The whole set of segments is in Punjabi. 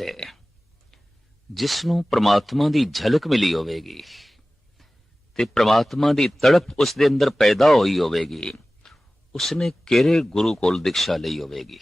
ਤੇ ਜਿਸ ਨੂੰ ਪ੍ਰਮਾਤਮਾ ਦੀ ਝਲਕ ਮਿਲੀ ਹੋਵੇਗੀ ਤੇ ਪ੍ਰਮਾਤਮਾ ਦੀ ਤੜਪ ਉਸ ਦੇ ਅੰਦਰ ਪੈਦਾ ਹੋਈ ਹੋਵੇਗੀ, ਉਸਨੇ ਕਿਹੜੇ ਗੁਰੂ ਕੋਲ ਦੀਕਸ਼ਾ ਲਈ ਹੋਵੇਗੀ?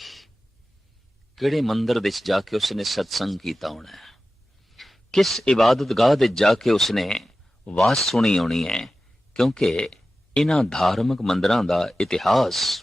ਕਿਹੜੇ ਮੰਦਰ ਵਿੱਚ ਜਾ ਕੇ ਉਸਨੇ ਸਤਸੰਗ ਕੀਤਾ ਹੋਣਾ ਹੈ? ਕਿਸ ਇਬਾਦਤਗਾਹ ਵਿੱਚ ਜਾ ਕੇ ਉਸਨੇ ਵਾਸ ਸੁਣੀ ਹੋਣੀ ਹੈ? ਕਿਉਂਕਿ ਇਹਨਾਂ ਧਾਰਮਿਕ ਮੰਦਰਾਂ ਦਾ ਇਤਿਹਾਸ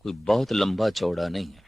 ਕੋਈ ਬਹੁਤ ਲੰਬਾ ਚੌੜਾ ਨਹੀਂ ਹੈ।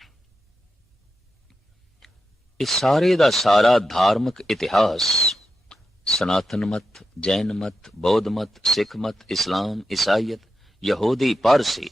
ਇਹ ਸਾਰੇ ਦਾ ਸਾਰਾ ਧਾਰਮਿਕ ਇਤਿਹਾਸ, ਸਨਾਤਨ ਮਤ, ਜੈਨ ਮਤ, ਬੌਧ ਮਤ, ਸਿੱਖ ਮਤ, ਇਸਲਾਮ, ਈਸਾਈਅਤ, ਯਹੂਦੀ, ਪਾਰਸੀ,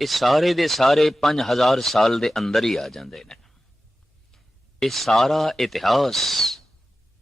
ਇਹ ਸਾਰੇ ਦੇ ਸਾਰੇ 5000 ਸਾਲ ਦੇ ਅੰਦਰ ਹੀ ਆ ਜਾਂਦੇ ਨੇ। ਇਹ ਸਾਰਾ ਇਤਿਹਾਸ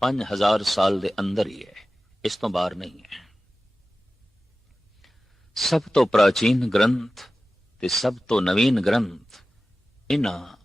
5000 ਸਾਲ ਦੇ ਅੰਦਰ ਹੀ ਹੈ, ਇਸ ਤੋਂ ਬਾਹਰ ਨਹੀਂ ਹੈ। ਸਭ ਤੋਂ ਪ੍ਰਾਚੀਨ ਗ੍ਰੰਥ ਤੇ ਸਭ ਤੋਂ ਨਵੀਨ ਗ੍ਰੰਥ ਇਹਨਾਂ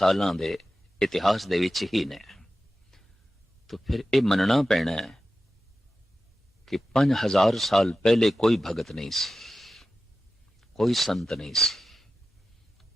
ਸਾਲਾਂ ਦੇ ਇਤਿਹਾਸ ਦੇ ਵਿੱਚ ਹੀ ਨੇ। ਤਾਂ ਫਿਰ ਇਹ ਮੰਨਣਾ ਪੈਣਾ ਹੈ ਕਿ 5000 ਸਾਲ ਪਹਿਲੇ ਕੋਈ ਭਗਤ ਨਹੀਂ ਸੀ, ਕੋਈ ਸੰਤ ਨਹੀਂ ਸੀ,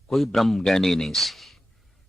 ਕੋਈ ਬ੍ਰਹਮ ਗਿਆਨੀ ਨਹੀਂ ਸੀ,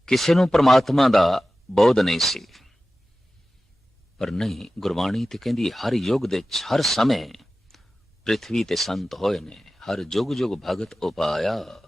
ਕਿਸੇ ਨੂੰ ਪ੍ਰਮਾਤਮਾ ਦਾ ਬੋਧ ਨਹੀਂ ਸੀ। ਪਰ ਨਹੀਂ, ਗੁਰਬਾਣੀ ਤੇ ਕਹਿੰਦੀ ਹਰ ਯੁੱਗ ਦੇ ਹਰ ਸਮੇਂ ਪ੍ਰithvi ਤੇ ਸੰਤ ਹੋਏ ਨੇ। ਹਰ ਜੁਗ ਜੁਗ ਭਗਤ ਉਪਾਇਆ,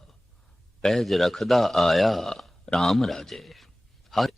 ਪੈਜ ਰਖਦਾ ਆਇਆ RAM ਰਾਜੇ। ਹਰ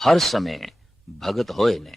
ਹਰ ਸਮੇਂ ਭਗਤ ਹੋਏ ਨੇ,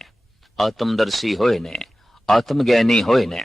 ਆਤਮਦਰਸ਼ੀ ਹੋਏ ਨੇ ਆਤਮ ਗਿਆਨੀ ਹੋਏ ਨੇ।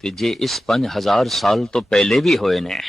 ਤੇ ਜੇ ਇਸ 5000 ਸਾਲ ਤੋਂ ਪਹਿਲੇ ਵੀ ਹੋਏ ਨੇ,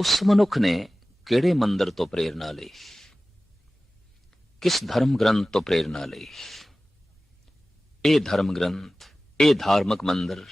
ਉਸ ਮਨੁੱਖ ਨੇ ਕਿਹੜੇ ਮੰਦਰ ਤੋਂ ਪ੍ਰੇਰਣਾ ਲਈ? ਕਿਸ ਧਰਮ ਗ੍ਰੰਥ ਤੋਂ ਪ੍ਰੇਰਣਾ ਲਈ? ਇਹ ਧਰਮ ਗ੍ਰੰਥ ਇਹ ਧਾਰਮਿਕ ਮੰਦਰ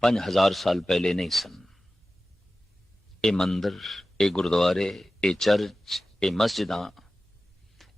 5000 ਸਾਲ ਪਹਿਲੇ ਨਹੀਂ ਸਨ। ਇਹ ਮੰਦਰ, ਇਹ ਗੁਰਦੁਆਰੇ, ਇਹ ਚਰਚ, ਇਹ ਮਸਜਿਦਾਂ,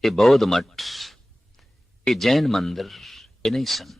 ਇਹ ਬੌਧ ਮਠ, ਇਹ ਜੈਨ ਮੰਦਰ, ਇਹ ਨਹੀਂ ਸਨ।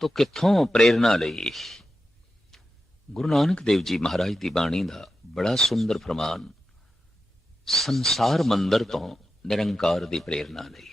ਤੋ ਕਿੱਥੋਂ ਪ੍ਰੇਰਣਾ ਲਈ? ਗੁਰੂ ਨਾਨਕ ਦੇਵ ਜੀ ਮਹਾਰਾਜ ਦੀ ਬਾਣੀ ਦਾ ਬੜਾ ਸੁੰਦਰ ਫਰਮਾਨ, ਸੰਸਾਰ ਮੰਦਰ ਤੋਂ ਨਿਰੰਕਾਰ ਦੀ ਪ੍ਰੇਰਣਾ ਲਈ।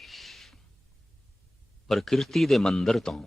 ਪ੍ਰਕਿਰਤੀ ਦੇ ਮੰਦਰ ਤੋਂ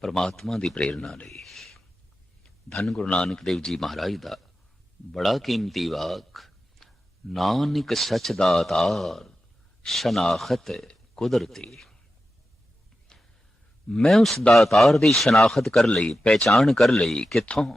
ਪਰਮਾਤਮਾ ਦੀ ਪ੍ਰੇਰਣਾ ਲਈ। ਧੰਨ ਗੁਰੂ ਨਾਨਕ ਦੇਵ ਜੀ ਮਹਾਰਾਜ ਦਾ। ਬੜਾ ਕੀਮਤੀ ਵਾਕ, ਨਾਨਕ ਸਚ ਦਾਤਾਰ, ਸ਼ਨਾਖਤ ਕੁਦਰਤੀ। ਮੈਂ ਉਸ ਦਾਤਾਰ ਦੀ ਸ਼ਨਾਖਤ ਕਰ ਲਈ ਪਹਿਚਾਨ ਕਰ ਲਈ ਕਿੱਥੋਂ?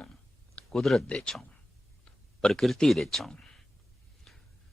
ਕੁਦਰਤ ਦੇ ਚੋਂ, ਪ੍ਰਕਿਰਤੀ ਦੇ ਚੋਂ।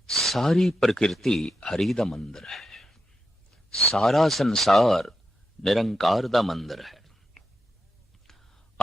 ਸਾਰੀ ਪ੍ਰਕਿਰਤੀ ਹਰੀ ਦਾ ਮੰਦਰ ਹੈ। ਸਾਰਾ ਸੰਸਾਰ ਨਿਰੰਕਾਰ ਦਾ ਮੰਦਰ ਹੈ।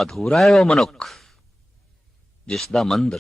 ਅਧੂਰਾ ਹੈ ਉਹ ਮਨੁੱਖ। ਜਿਸ ਦਾ ਮੰਦਰ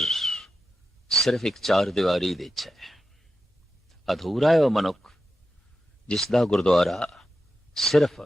ਸਿਰਫ ਇੱਕ ਚਾਰ ਦੀਵਾਰੀ ਵਿੱਚ ਹੈ। ਅਧੂਰਾ ਹੈ ਉਹ ਮਨੁੱਖ ਜਿਸ ਦਾ ਗੁਰਦੁਆਰਾ ਸਿਰਫ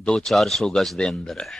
2-400 ਗਜ਼ ਦੇ ਅੰਦਰ ਹੈ।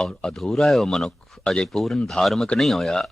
ਔਰ ਅਧੂਰਾ ਹੈ ਉਹ ਮਨੁੱਖ, ਅਜੇ ਪੂਰਨ ਧਾਰਮਿਕ ਨਹੀਂ ਹੋਇਆ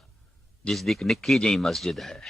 ਜਿਸ ਦੀ ਇੱਕ ਨਿੱਕੀ ਜਿਹੀ ਮਸਜਿਦ ਹੈ।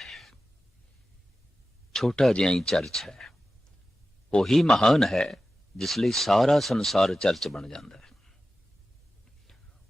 ਛੋਟਾ ਜਿਹਾ ਹੀ ਚਰਚ ਹੈ। ਉਹੀ ਮਹਾਨ ਹੈ, ਜਿਸ ਲਈ ਸਾਰਾ ਸੰਸਾਰ ਚਰਚ ਬਣ ਜਾਂਦਾ ਹੈ।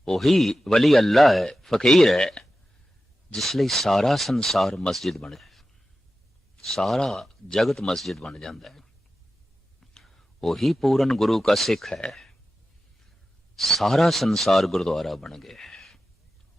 ਉਹੀ ਵਲੀ ਅੱਲਾ ਹੈ, ਫਕੀਰ ਹੈ, ਜਿਸ ਲਈ ਸਾਰਾ ਸੰਸਾਰ ਮਸਜਿਦ ਬਣ ਜਾਏ। ਸਾਰਾ ਜਗਤ ਮਸਜਿਦ ਬਣ ਜਾਂਦਾ ਹੈ। ਉਹੀ ਪੂਰਨ ਗੁਰੂ ਦਾ ਸਿੱਖ ਹੈ। ਸਾਰਾ ਸੰਸਾਰ ਗੁਰਦੁਆਰਾ ਬਣ ਗਿਆ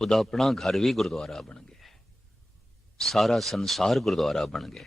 ਉਹਦਾ ਆਪਣਾ ਘਰ ਵੀ ਗੁਰਦੁਆਰਾ ਬਣ ਗਿਆ ਸਾਰਾ ਸੰਸਾਰ ਗੁਰਦੁਆਰਾ ਬਣ ਗਿਆ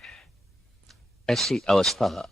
ਐਸੀ ਅਵਸਥਾ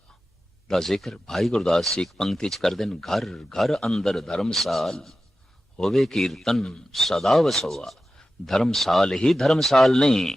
ਦਾ ਜ਼ਿਕਰ ਭਾਈ ਗੁਰਦਾਸ ਜੀ ਇੱਕ ਪੰਕਤੀ ਚ ਕਰਦੇ ਨੇ, ਘਰ ਘਰ ਅੰਦਰ ਧਰਮਸਾਲ। ਹੋਵੇ ਕੀਰਤਨ ਸਦਾ ਵਸੋਆ। ਧਰਮਸਾਲ ਹੀ ਧਰਮਸਾਲ ਨਹੀਂ,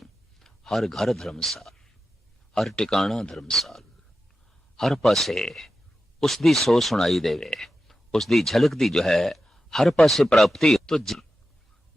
ਹਰ ਘਰ ਧਰਮਸਾਲ, ਹਰ ਟਿਕਾਣਾ ਧਰਮਸਾਲ। ਹਰ ਪਾਸੇ ਉਸ ਦੀ ਸੋ ਸੁਣਾਈ ਦੇਵੇ ਉਸ ਦੀ ਝਲਕ ਦੀ ਜੋ ਹੈ, ਹਰ ਪਾਸੇ ਪ੍ਰਾਪਤੀ ਤੋ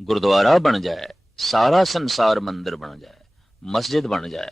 ਗੁਰਦੁਆਰਾ ਬਣ ਜਾਏ, ਸਾਰਾ ਸੰਸਾਰ ਮੰਦਿਰ ਬਣ ਜਾਏ, ਮਸਜਿਦ ਬਣ ਜਾਏ,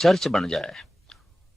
ਚਰਚ ਬਣ ਜਾਏ,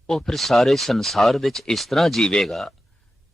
ਉਹ ਫਿਰ ਸਾਰੇ ਸੰਸਾਰ ਦੇ ਵਿੱਚ ਇਸ ਤਰ੍ਹਾਂ ਜੀਵੇਗਾ,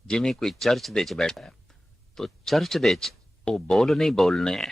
ਜਿਵੇਂ ਕੋਈ ਚਰਚ ਦੇ ਵਿੱਚ ਬੈਠਾ ਹੈ। ਤੋ ਚਰਚ ਦੇ ਵਿੱਚ ਉਹ ਬੋਲ ਨਹੀਂ ਬੋਲਨੇ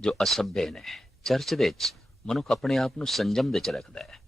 ਜੋ ਅਸਭ्य ਨੇ। ਚਰਚ ਦੇ ਵਿੱਚ ਮਨੁੱਖ ਆਪਣੇ ਆਪ ਨੂੰ ਸੰਜਮ ਦੇ ਚ ਰੱਖਦਾ ਹੈ।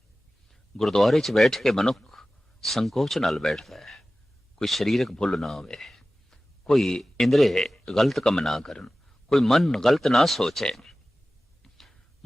ਗੁਰਦੁਆਰੇ 'ਚ ਬੈਠ ਕੇ ਮਨੁੱਖ ਸੰਕੋਚ ਨਾਲ ਬੈਠਦਾ ਹੈ। ਕੋਈ ਸਰੀਰਕ ਭੁੱਲ ਨਾ ਹੋਵੇ। ਕੋਈ ਇੰਦਰੇ ਗਲਤ ਕੰਮ ਨਾ ਕਰਨ। ਕੋਈ ਮਨ ਗਲਤ ਨਾ ਸੋਚੇ।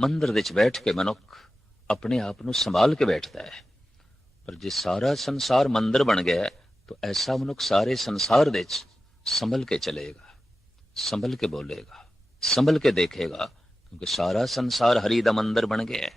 ਮੰਦਰ ਵਿੱਚ ਬੈਠ ਕੇ ਮਨੁੱਖ ਆਪਣੇ ਆਪ ਨੂੰ ਸੰਭਾਲ ਕੇ ਬੈਠਦਾ ਹੈ। ਪਰ ਜੇ ਸਾਰਾ ਸੰਸਾਰ ਮੰਦਰ ਬਣ ਗਿਆ ਤਾਂ ਐਸਾ ਮਨੁੱਖ ਸਾਰੇ ਸੰਸਾਰ ਦੇ ਵਿੱਚ ਸੰਭਲ ਕੇ ਚਲੇਗਾ। ਸੰਭਲ ਕੇ ਬੋਲੇਗਾ ਸੰਭਲ ਕੇ ਦੇਖੇਗਾ ਕਿਉਂਕਿ ਸਾਰਾ ਸੰਸਾਰ ਹਰੀ ਦਾ ਮੰਦਰ ਬਣ ਗਿਆ ਹੈ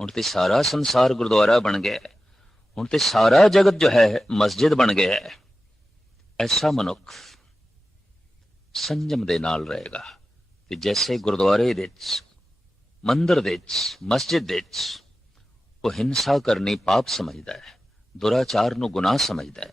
ਹੁਣ ਤੇ ਸਾਰਾ ਸੰਸਾਰ ਗੁਰਦੁਆਰਾ ਬਣ ਗਿਆ ਹੈ। ਹੁਣ ਤੇ ਸਾਰਾ ਜਗਤ ਜੋ ਹੈ ਮਸਜਿਦ ਬਣ ਗਿਆ ਹੈ। ਐਸਾ ਮਨੁੱਖ ਸੰਜਮ ਦੇ ਨਾਲ ਰਹੇਗਾ ਤੇ ਜੈਸੇ ਗੁਰਦੁਆਰੇ ਦੇ ਵਿੱਚ ਮੰਦਰ ਦੇ ਵਿੱਚ ਮਸਜਿਦ ਦੇ ਵਿੱਚ ਉਹ ਹਿੰਸਾ ਕਰਨੀ ਪਾਪ ਸਮਝਦਾ ਹੈ ਦੁਰਾਚਾਰ ਨੂੰ ਗੁਨਾਹ ਸਮਝਦਾ ਹੈ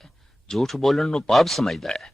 ਝੂਠ ਬੋਲਣ ਨੂੰ ਪਾਪ ਸਮਝਦਾ ਹੈ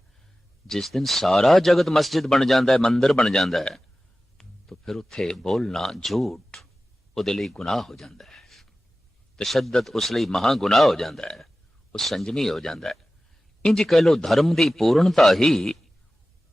ਜਿਸ ਦਿਨ ਸਾਰਾ ਜਗਤ ਮਸਜਿਦ ਬਣ ਜਾਂਦਾ ਹੈ, ਮੰਦਰ ਬਣ ਜਾਂਦਾ ਹੈ, ਤਾਂ ਫਿਰ ਉੱਥੇ ਬੋਲਣਾ ਝੂਠ ਉਹਦੇ ਲਈ ਗੁਨਾਹ ਹੋ ਜਾਂਦਾ ਹੈ। ਤਸ਼ੱਦਦ ਉਸ ਲਈ ਮਹਾ ਗੁਨਾਹ ਹੋ ਜਾਂਦਾ ਹੈ, ਉਹ ਸੰਜਮੀ ਹੋ ਜਾਂਦਾ ਹੈ। ਇੰਜ ਕਹਿ ਲੋ ਧਰਮ ਦੀ ਪੂਰਨਤਾ ਹੀ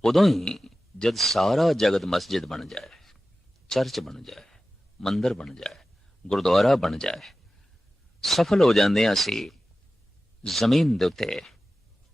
ਉਦੋਂ ਹੀ ਜਦ ਸਾਰਾ ਜਗਤ ਮਸਜਿਦ ਬਣ ਜਾਏ, ਚਰਚ ਬਣ ਜਾਏ, ਮੰਦਰ ਬਣ ਜਾਏ, ਗੁਰਦੁਆਰਾ ਬਣ ਜਾਏ, ਸਫਲ ਹੋ ਜਾਂਦੇ ਹਾਂ ਅਸੀਂ ਜ਼ਮੀਨ ਦੇ ਉੱਤੇ।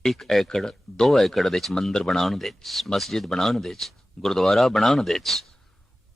ਇੱਕ ਏਕੜ, ਦੋ ਏਕੜ ਦੇ ਵਿੱਚ ਮੰਦਰ ਬਣਾਉਣ ਦੇ ਵਿੱਚ, ਮਸਜਿਦ ਬਣਾਉਣ ਦੇ ਵਿੱਚ, ਗੁਰਦੁਆਰਾ ਬਣਾਉਣ ਦੇ ਵਿੱਚ,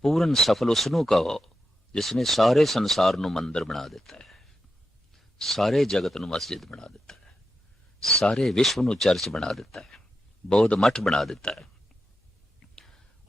ਪੂਰਨ ਸਫਲ ਉਸ ਨੂੰ ਕਹੋ ਜਿਸ ਨੇ ਸਾਰੇ ਸੰਸਾਰ ਨੂੰ ਮੰਦਰ ਬਣਾ ਦਿੱਤਾ ਹੈ। ਸਾਰੇ ਜਗਤ ਨੂੰ ਮਸਜਿਦ ਬਣਾ ਦਿੱਤਾ ਹੈ। ਸਾਰੇ ਵਿਸ਼ਵ ਨੂੰ ਚਰਚ ਬਣਾ ਦਿੱਤਾ ਹੈ। ਬੌਧ ਮਠ ਬਣਾ ਦਿੱਤਾ ਹੈ।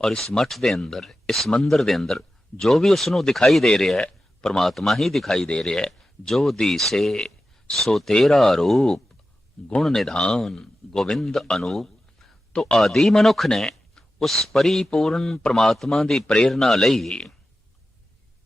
ਔਰ ਇਸ ਮਠ ਦੇ ਅੰਦਰ, ਇਸ ਮੰਦਰ ਦੇ ਅੰਦਰ ਜੋ ਵੀ ਉਸ ਨੂੰ ਦਿਖਾਈ ਦੇ ਰਿਹਾ ਹੈ, ਪਰਮਾਤਮਾ ਹੀ ਦਿਖਾਈ ਦੇ ਰਿਹਾ ਹੈ, ਜੋ ਦੀਸੇ ਸੋ ਤੇਰਾ ਰੂਪ ਗੁਣ ਨਿਧਾਨ ਗੋਵਿੰਦ ਅਨੂਪ, ਤੋ ਆਦੀ ਮਨੁੱਖ ਨੇ ਉਸ ਪਰਿਪੂਰਨ ਪ੍ਰਮਾਤਮਾ ਦੀ ਪ੍ਰੇਰਣਾ ਲਈ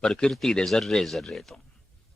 ਪ੍ਰਕਿਰਤੀ ਦੇ ਜ਼ਰਰੇ ਜ਼ਰਰੇ ਤੋਂ।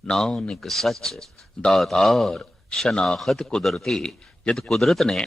ਨਾਨਕ ਸੱਚ, ਦਾਤਾਰ, ਸ਼ਨਾਖਤ ਕੁਦਰਤੀ, ਜਦ ਕੁਦਰਤ ਨੇ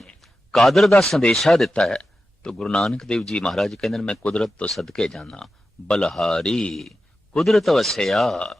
ਕਾਦਰ ਦਾ ਸੰਦੇਸ਼ਾ ਦਿੱਤਾ ਹੈ, ਤਾਂ ਗੁਰੂ ਨਾਨਕ ਦੇਵ ਜੀ ਮਹਾਰਾਜ ਕਹਿੰਦੇ ਨੇ, ਮੈਂ ਕੁਦਰਤ ਤੋਂ ਸਦਕੇ ਜਾਣਾ ਬਲਹਾਰੀ, ਕੁਦਰਤ ਵਸਿਆ,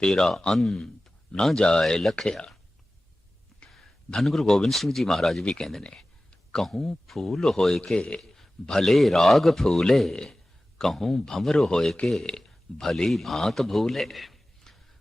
ਤੇਰਾ ਅੰਤ ਨਾ ਜਾਏ ਲਖਿਆ। ਧੰਨ ਗੁਰੂ ਗੋਬਿੰਦ ਸਿੰਘ ਜੀ ਮਹਾਰਾਜ ਵੀ ਕਹਿੰਦੇ ਨੇ, ਕਹੂੰ ਫੂਲ ਹੋਏ ਕੇ, ਭਲੇ ਰਾਗ ਫੂਲੇ, ਕਹੂੰ ਭੰਵਰ ਹੋਏ ਕੇ, ਭਲੀ ਭਾਂਤ ਭੂਲੇ,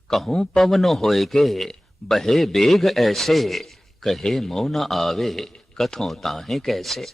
ਕਹੂੰ ਪਵਨ ਹੋਏ ਕੇ, ਬਹੇ ਬੇਗ ਐਸੇ, ਕਹੇ ਮੋ ਨ ਆਵੇ, ਕਥੋਂ ਤਾਹੇ ਕੈਸੇ?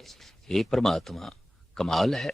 हे ਪ੍ਰਮਾਤਮਾ, ਕਮਾਲ ਹੈ,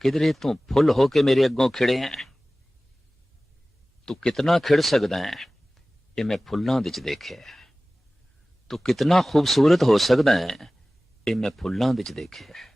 ਕਿਧਰੇ ਤੂੰ ਫੁੱਲ ਹੋ ਕੇ ਮੇਰੇ ਅੱਗੋਂ ਖਿੜੇ ਹੈ ਤੂੰ ਕਿਤਨਾ ਖਿੜ ਸਕਦਾ ਹੈ ਇਹ ਮੈਂ ਫੁੱਲਾਂ ਵਿੱਚ ਦੇਖਿਆ ਹੈ। ਤੂੰ ਕਿਤਨਾ ਖੂਬਸੂਰਤ ਹੋ ਸਕਦਾ ਹੈ, ਇਹ ਮੈਂ ਫੁੱਲਾਂ ਵਿੱਚ ਦੇਖਿਆ ਹੈ।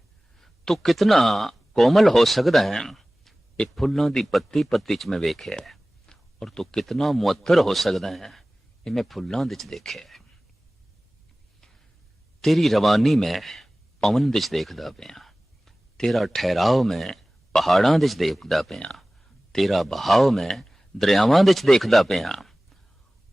ਤੂੰ ਕਿਤਨਾ ਕੋਮਲ ਹੋ ਸਕਦਾ ਹੈ, ਇਹ ਫੁੱਲਾਂ ਦੀ ਪੱਤੀ ਪੱਤੀ 'ਚ ਮੈਂ ਵੇਖਿਆ ਹੈ। ਔਰ ਤੂੰ ਕਿਤਨਾ ਮੁਅੱਤਰ ਹੋ ਸਕਦਾ ਹੈ, ਇਹ ਮੈਂ ਫੁੱਲਾਂ ਵਿੱਚ ਦੇਖਿਆ ਤੇਰੀ ਰਵਾਨੀ ਮੈਂ ਪਵਨ ਵਿੱਚ ਦੇਖਦਾ ਪਿਆ ਤੇਰਾ ਠਹਿਰਾਓ ਮੈਂ ਪਹਾੜਾਂ ਵਿੱਚ ਦੇਖਦਾ ਪਿਆ ਤੇਰਾ ਬਹਾਵ ਮੈਂ ਦਰਿਆਵਾਂ ਵਿੱਚ ਦੇਖਦਾ ਪਿਆ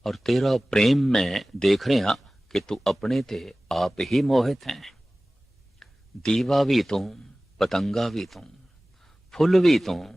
ਔਰ ਤੇਰਾ ਪ੍ਰੇਮ ਮੈਂ ਦੇਖ ਰਿਹਾ ਕਿ ਤੂੰ ਆਪਣੇ ਤੇ ਆਪ ਹੀ ਮੋਹਿਤ ਹੈ। ਦੀਵਾ ਵੀ ਤੂੰ, ਪਤੰਗਾ ਵੀ ਤੂੰ, ਫੁੱਲ ਵੀ ਤੂੰ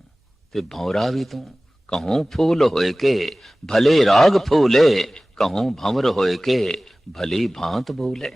ਤੇ ਭੌਰਾ ਵੀ ਤੂੰ। ਕਹੂੰ ਫੂਲ ਹੋਏ ਕੇ, ਭਲੇ ਰਾਗ ਫੂਲੇ। ਕਹੂੰ ਭੰਵਰ ਹੋਏ ਕੇ, ਭਲੀ ਭਾਂਤ ਭੂਲੇ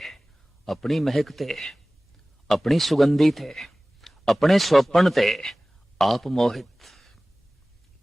ਆਪਣੀ ਮਹਿਕ ਤੇ, ਆਪਣੀ ਸੁਗੰਧੀ ਤੇ, ਆਪਣੇ ਸਵਪਨ ਤੇ ਆਪ ਮੋਹਿਤ।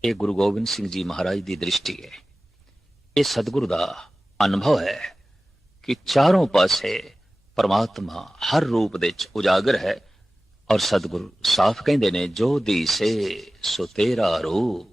ਇਹ ਗੁਰੂ ਗੋਬਿੰਦ ਸਿੰਘ ਜੀ ਮਹਾਰਾਜ ਦੀ ਦ੍ਰਿਸ਼ਟੀ ਹੈ। ਇਹ ਸਤਿਗੁਰੂ ਦਾ ਅਨੁਭਵ ਹੈ। ਕਿ ਚਾਰੋਂ ਪਾਸੇ ਪਰਮਾਤਮਾ ਹਰ ਰੂਪ ਦੇ ਵਿੱਚ ਉਜਾਗਰ ਹੈ ਔਰ ਸਤਿਗੁਰੂ ਸਾਫ਼ ਕਹਿੰਦੇ ਨੇ, ਜੋ ਦੀ ਸੇ ਸੋ ਤੇਰਾ ਰੂਪ,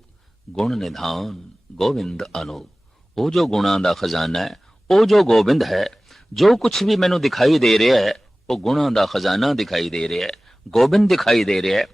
ਗੁਣ ਨਿਧਾਨ ਗੋਬਿੰਦ ਅਨੂਪ ਉਹ ਜੋ ਗੁਣਾਂ ਦਾ ਖਜ਼ਾਨਾ ਹੈ, ਉਹ ਜੋ ਗੋਬਿੰਦ ਹੈ, ਜੋ ਕੁਝ ਵੀ ਮੈਨੂੰ ਦਿਖਾਈ ਦੇ ਰਿਹਾ ਹੈ, ਉਹ ਗੁਣਾਂ ਦਾ ਖਜ਼ਾਨਾ ਦਿਖਾਈ ਦੇ ਰਿਹਾ ਹੈ, ਗੋਬਿੰਦ ਦਿਖਾਈ ਦੇ ਰਿਹਾ ਹੈ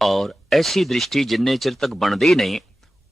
ਔਰ ਐਸੀ ਦ੍ਰਿਸ਼ਟੀ ਜਿੰਨੇ ਚਿਰ ਤੱਕ ਬਣਦੀ ਨਹੀਂ,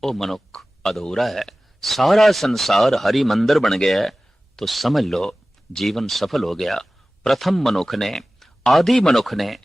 ਉਹ ਮਨੁੱਖ ਅਧੂਰਾ ਹੈ। ਸਾਰਾ ਸੰਸਾਰ ਹਰੀ ਮੰਦਰ ਬਣ ਗਿਆ ਹੈ ਤਾਂ ਸਮਝ ਲਓ ਜੀਵਨ ਸਫਲ ਹੋ ਗਿਆ ਪ੍ਰਥਮ ਮਨੁੱਖ ਨੇ ਆਦੀ ਮਨੁੱਖ ਨੇ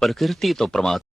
ਪ੍ਰਕਿਰਤੀ ਤੋਂ ਪ੍ਰਮਾਤਮਾ